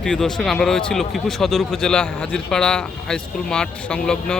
প্রিয় দর্শক, আমরা রয়েছি লক্ষ্মীপুর সদর উপজেলা, হাজিরপাড়া হাই স্কুল মাঠ সংলগ্ন।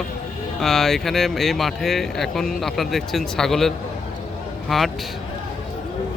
এখানে এই মাঠে এখন আপনারা দেখছেন ছাগলের হাট।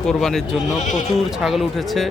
কোরবানির জন্য প্রচুর ছাগল উঠেছে।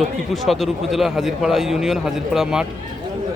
লক্ষ্মীপুর সদর উপজেলা, হাজিরপাড়া ইউনিয়ন, হাজিরপাড়া মাঠ।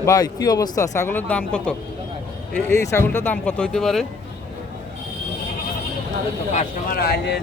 ভাই, কি অবস্থা? ছাগলের দাম কত? এই ছাগলটার দাম কত হইতে পারে?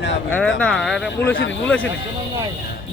না আরে না আরে মূলেছিনি মূলেছিনি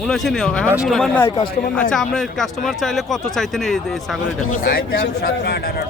মূলেছিনি এখন কাস্টমার নাই কাস্টমার নাই। আচ্ছা আমরা কাস্টমার চাইলে কত চাইতেন এই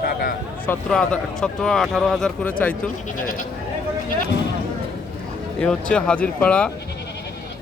টাকা। সতেরো সতেরো আঠারো হাজার করে চাইতো। এ হচ্ছে হাজিরপাড়া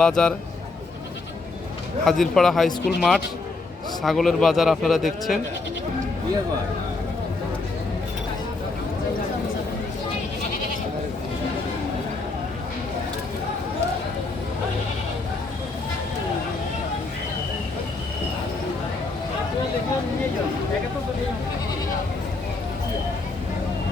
বাজার। হাজিরপাড়া হাই স্কুল মাঠ। ছাগলের বাজার আপনারা দেখছেন।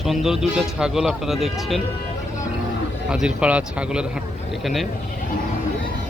সুন্দর দুইটা ছাগল আপনারা দেখছেন। হাজিরপাড়া ছাগলের হাট এখানে।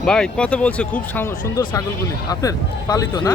ভাই, কত বলছে? খুব সুন্দর ছাগলগুলি। আপনার পালিত না?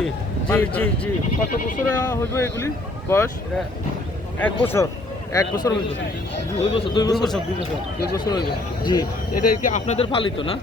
জি, জি, জি। কত বছরে হইবে এগুলি? বয়স? এক বছর। এক বছর হইবে। দুই বছর দুই বছর। বছর দুই বছর। দুই বছর হইবে। জি। এটা কি আপনাদের পালিত না?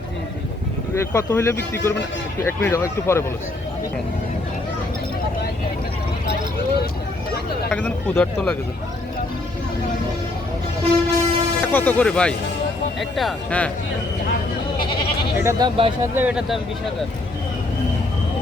কত হইলে বিক্রি করবেন? এক মিনিট একটু পরে বলো। লাগে ক্ষুধার্ত লাগে কত করে ভাই? একটা? হ্যাঁ। এটার দাম বাইশ হাজার এটার দাম বিশ হাজার।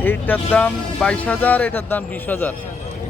এইটার দাম বাইশ হাজার এটার দাম বিশ হাজার।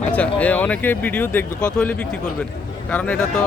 আচ্ছা এ অনেকে ভিডিও দেখবে কত হইলে বিক্রি করবেন? কারণ এটা তো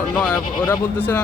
ওরা বলতেছে না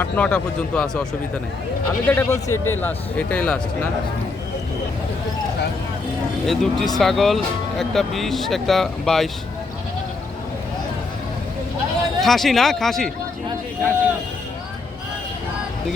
আট নটা পর্যন্ত আছে অসুবিধা নেই। আমি এটা বলছি এটাই লাস্ট এটাই লাস্ট না? এই দুটি ছাগল একটা বিশ একটা বাইশ। খাসি না? খাসি?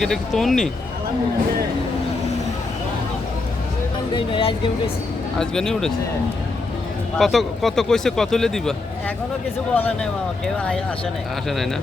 এটা কি তন্নি? আজকে আজকে নিয়ে উঠেছে? কত কত কইছে কত হলে দিবা? এখনও কিছু বলে নাই মামা কেউ আসে নাই। আসে নাই না?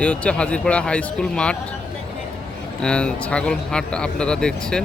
এই হচ্ছে হাজিরপাড়া হাই স্কুল মাঠ ছাগল হাট আপনারা দেখছেন।